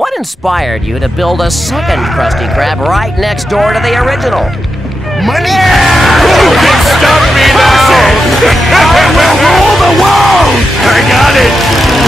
What inspired you to build a second Krusty Krab right next door to the original? Money! Who can stop me now? I will rule the world! I got it!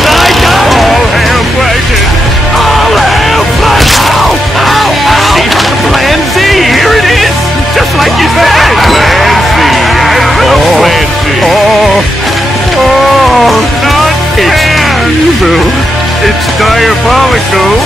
I got it! All hail Plankton! All hail Plankton! Ow! Ow! Ow! See? Plan Z! Here it is! Just like you said! Plan Z! I love Plan Z! Oh! Oh! oh, oh. Not fair! Evil! It's diabolical!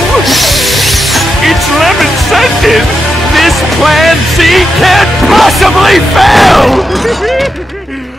nearly fell!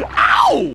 Ow!